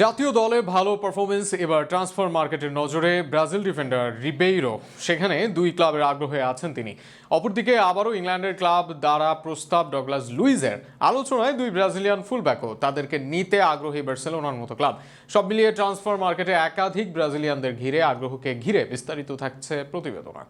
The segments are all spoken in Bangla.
জাতীয় দলে ভালো পারফরমেন্স এবার ট্রান্সফার মার্কেটের নজরে ব্রাজিল ডিফেন্ডার রিবেইরো। সেখানে দুই ক্লাবের আগ্রহে আছেন তিনি। অপরদিকে আবারও ইংল্যান্ডের ক্লাব দ্বারা প্রস্তাব ডগলাস লুইজের। আলোচনায় দুই ব্রাজিলিয়ান ফুলব্যাকও তাদেরকে নিতে আগ্রহী বার্সেলোনার মতো ক্লাব। সব মিলিয়ে ট্রান্সফার মার্কেটে একাধিক ব্রাজিলিয়ানদের ঘিরে আগ্রহকে ঘিরে বিস্তারিত থাকছে প্রতিবেদনা।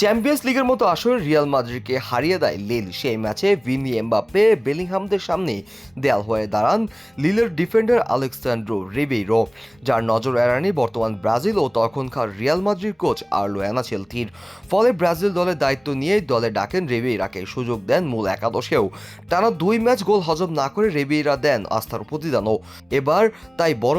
চ্যাম্পিয়ন্স লিগের মতো আসরে রিয়াল মাদ্রিদকে হারিয়ে দেয় লিল সেই ম্যাচে ভিনি এমবাপ্পে বেলিংহামদের সামনে দেয়াল হয়ে দাঁড়ান লিলের ডিফেন্ডার আলেক্সান্ড্রো রিবেইরো যার নজর এড়ানি বর্তমান ব্রাজিল ও তখনকার রিয়াল মাদ্রিদ কোচ আর্লো অ্যানাচেলথির ফলে ব্রাজিল দলের দায়িত্ব নিয়ে দলে ডাকেন রেবেইরাকে সুযোগ দেন মূল একাদশেও। টানা দুই ম্যাচ গোল হজম না করে রেবেইরা দেন আস্থার প্রতিদানও। এবার তাই বড়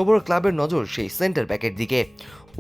বড় ক্লাবের নজর সেই সেন্টার ব্যাকের দিকে।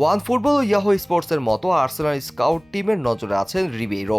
ওয়ান ফুটবল ও ইয়াহো স্পোর্টসের মতো আর্সেনাল স্কাউট টিমের নজরে আছেন রিবেইরো।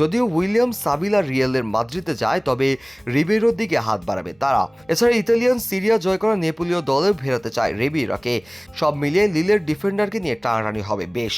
যদিও উইলিয়াম সাবিলা রিয়েলের মাদ্রিদে যায়, তবে রিবেইরোর দিকে হাত বাড়াবে তারা। এছাড়া ইতালিয়ান সিরিয়া জয় করা নেপোলীয় দলে ফেরাতে চায় রিবেইরাকে। সব মিলিয়ে লিলের ডিফেন্ডারকে নিয়ে টানাটানি হবে বেশ।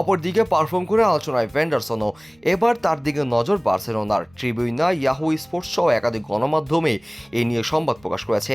অপরদিকে পারফর্ম করে আলোচনায় ভেন্ডারসনও এবার তার দিকে নজর বার্সেলোনার। ট্রিবিউনা, ইয়াহু স্পোর্টস সহ একাধিক গণমাধ্যমে এ নিয়ে সংবাদ প্রকাশ করেছে।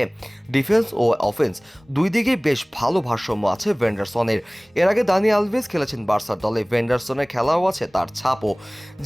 ডিফেন্স ও অফেন্স দুই দিকেই বেশ ভালো ভারসাম্য আছে ভেন্ডারসনের এর আগে দানি আলভেজ খেলেছেন বার্সার দলে, ভেন্ডারসনের খেলাও আছে তার ছাপও।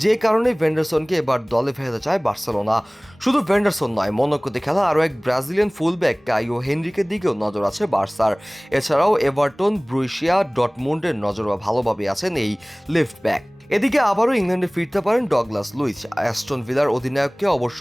যে কারণে ভেন্ডারসনকে এবার দলে ফেলতে চায় বার্সেলোনা। শুধু ভেন্ডারসন নয় মনোকোতে খেলা আরও এক ব্রাজিলিয়ান ফুলব্যাক কাইও হেনরিকের দিকেও নজর আছে বার্সার। এছাড়াও এভারটন ব্রুইশিয়া ডটমুন্ডের নজর ভালোভাবে আছেন এই লেফট ব্যাক এদিকে আবারও ইংল্যান্ডে ফিরতে পারেন ডগলাস লুইস। অ্যাস্টন ভিলার অধিনায়ককে অবশ্য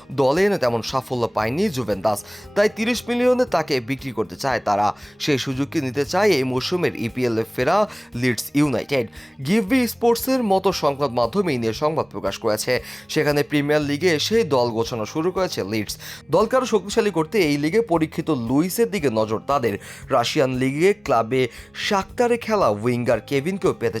দলে এনে তেমন সাফল্য পায়নি জুভেন্দাস তাই তিরিশ মিলিয়নে তাকে বিক্রি করতে চায় তারা। সেই সুযোগকে নিতে চায় এই মৌসুমের ইপিএল ফেরা লিডস ইউনাইটেড। গিভবি স্পোর্টসের মতো সংবাদ মাধ্যমে এই নিয়ে সংবাদ প্রকাশ করেছে। সেখানে প্রিমিয়ার লিগে এসে দল গোছানো শুরু করেছে লিডস। দলকে আরও শক্তিশালী করতে এই লিগে পরীক্ষিত লুইসের দিকে নজর তাদের। রাশিয়ান লিগে ক্লাবে শাক্তারে খেলা উইঙ্গার কেভিনকেও পেতে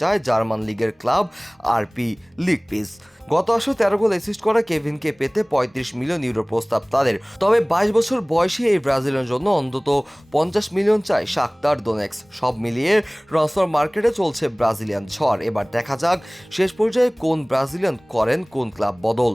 চায় জার্মান লিগের ক্লাব আরপি লিগ পিস গত আসর তেরো গোল অ্যাসিস্ট করা কেভিনকে পেতে পঁয়ত্রিশ মিলিয়ন ইউরো প্রস্তাব তাদের। তবে বাইশ বছর বয়সী এই ব্রাজিলের জন্য অন্তত পঞ্চাশ মিলিয়ন চায় শাক্তার দোনেক্স সব মিলিয়ে ট্রান্সফার মার্কেটে চলছে ব্রাজিলিয়ান ঝড়। এবার দেখা যাক শেষ পর্যায়ে কোন ব্রাজিলিয়ান করেন, কোন ক্লাব বদল।